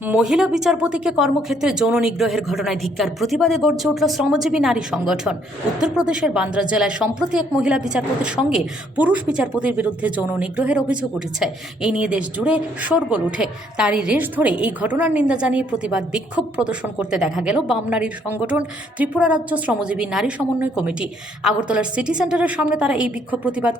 মহিলা বিচারপতিকে কর্মক্ষেত্রে যৌন নিগ্রহের ঘটনায় ধিক্কার, প্রতিবাদে গর্জে উঠল শ্রমজীবী নারী সংগঠন। উত্তরপ্রদেশের বান্দ্রা জেলায় সম্প্রতি এক মহিলা বিচারপতির সঙ্গে পুরুষ বিচারপতির বিরুদ্ধে যৌন নিগ্রহের অভিযোগ উঠেছে। এই নিয়ে দেশ জুড়ে শোরগোল উঠে। তারই রেশ ধরে এই ঘটনার নিন্দা জানিয়ে প্রতিবাদ বিক্ষোভ প্রদর্শন করতে দেখা গেল বাম নারীর সংগঠন ত্রিপুরা রাজ্য শ্রমজীবী নারী সমন্বয় কমিটি। আগরতলার সিটি সেন্টারের সামনে তারা এই বিক্ষোভ প্রতিবাদ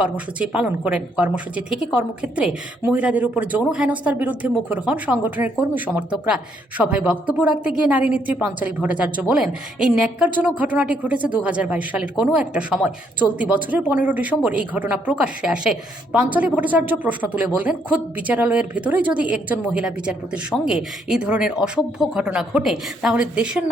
কর্মসূচি পালন করেন। কর্মসূচি থেকে কর্মক্ষেত্রে মহিলাদের উপর যৌন হেনস্থার বিরুদ্ধে মুখর হন সংগঠনের কর্মী সমর্থকরা। সভায় বক্তব্য রাখতে গিয়ে নারী নেত্রী পাঞ্চালী ভট্টাচার্য বলেন, এই ন্যাক্কারজনক ঘটনাটি ঘটেছে দুহাজার বাইশ সালের কোনো একটা সময়। চলতি বছরের পনেরো ডিসেম্বর এই ঘটনা প্রকাশ্যে আসে। পাঞ্চালী ভট্টাচার্য প্রশ্ন তুলে বললেন, খোদ বিচারালয়ের ভেতরেই যদি একজন মহিলা বিচারপতির সঙ্গে এই ধরনের অসভ্য ঘটনা ঘটে, তাহলে দেশের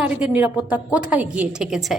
নারীদের নিরাপত্তা কোথায় গিয়ে ঠেকেছে?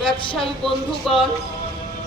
ব্যবসায়ী বন্ধুগণ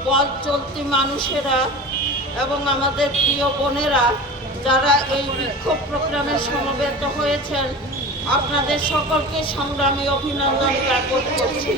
পথ চলতি মানুষেরা এবং আমাদের প্রিয় বোনেরা যারা এই বিক্ষোভ প্রোগ্রামে সমবেত হয়েছেন, আপনাদের সকলকে সংগ্রামী অভিনন্দন জ্ঞাপন করছি।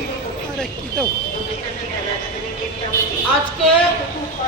আজকে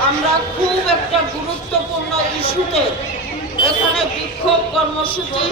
আমরা খুব একটা গুরুত্বপূর্ণ ইস্যুতে এখানে বিক্ষোভ কর্মসূচি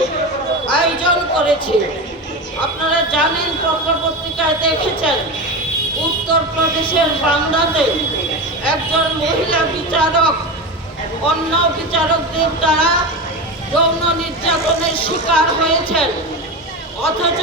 আয়োজন করেছি। আপনারা জানেন পত্রপত্রিকায় দেখেছেন উত্তরপ্রদেশের বান্দাতে একজন মহিলা বিচারক, অন্য বিচারকদের দ্বারা যৌন নির্যাতনের শিকার হয়েছেন। অথচ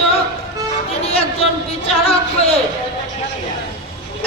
তিনি একজন বিচারক হয়ে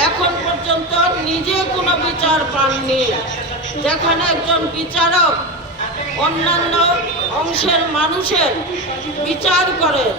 এখন পর্যন্ত নিজে কোনো বিচার পাননি। যেখানে একজন বিচারক অন্যান্য অংশের মানুষের বিচার করেন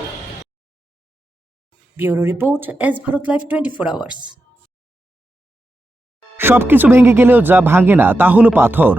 bureau report S Bharat live twenty four hours. সবকিছু ভেঙে গেলেও যা ভাঙে না, তা হলো পাথর।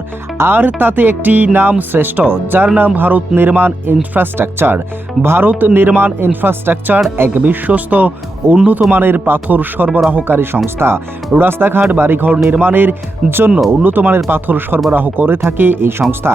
আর তাতে একটি নাম শ্রেষ্ঠ, যার নাম ভারত নির্মাণ ইনফ্রাস্ট্রাকচার। ভারত নির্মাণ ইনফ্রাস্ট্রাকচার এক বিশ্বস্ত, উন্নত মানের পাথর সরবরাহকারী সংস্থা। রাস্তাঘাট, বাড়িঘর নির্মাণের জন্য উন্নত মানের পাথর সরবরাহ করে থাকে এই সংস্থা।